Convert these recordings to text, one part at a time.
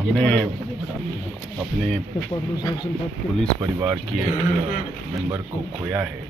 हमने अपने पुलिस परिवार की एक मेंबर को खोया है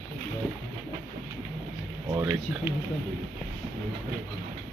और एक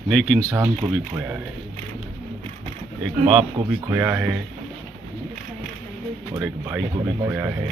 नेक इंसान को भी खोया है, एक बाप को भी खोया है और एक भाई को भी खोया है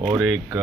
और एक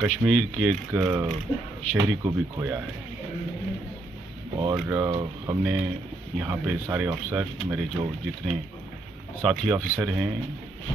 कश्मीर के एक शहरी को भी खोया है। और हमने यहाँ पे सारे अफसर मेरे जो जितने साथी ऑफिसर हैं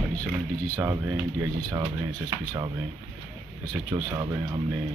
एडिशनल डीजी साहब हैं डीआईजी साहब हैं एसएसपी साहब हैं एसएचओ साहब हैं, हमने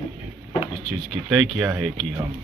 इस चीज़ की तय किया है कि हम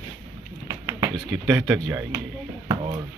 इसके तह तक जाएँगे और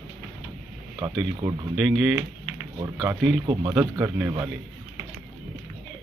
कातिल को ढूंढेंगे और कातिल को मदद करने वाले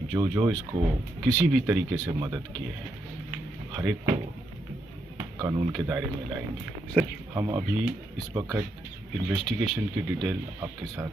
जो जो इसको किसी भी तरीके से मदद किए हैं, हर एक को कानून के दायरे में लाएँगे। सर। हम अभी इस वक्त इन्वेस्टिगेशन की डिटेल आपके साथ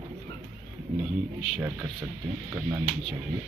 नहीं शेयर कर सकते करना नहीं चाहिए।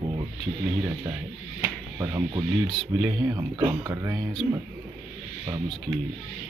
वो ठीक नहीं रहता है पर हमको लीड्स मिले हैं हम काम कर रहे हैं इस पर और हम उसकी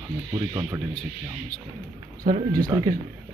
हमें पूरी कॉन्फिडेंस है कि हम इसको सर जिस तरीके से।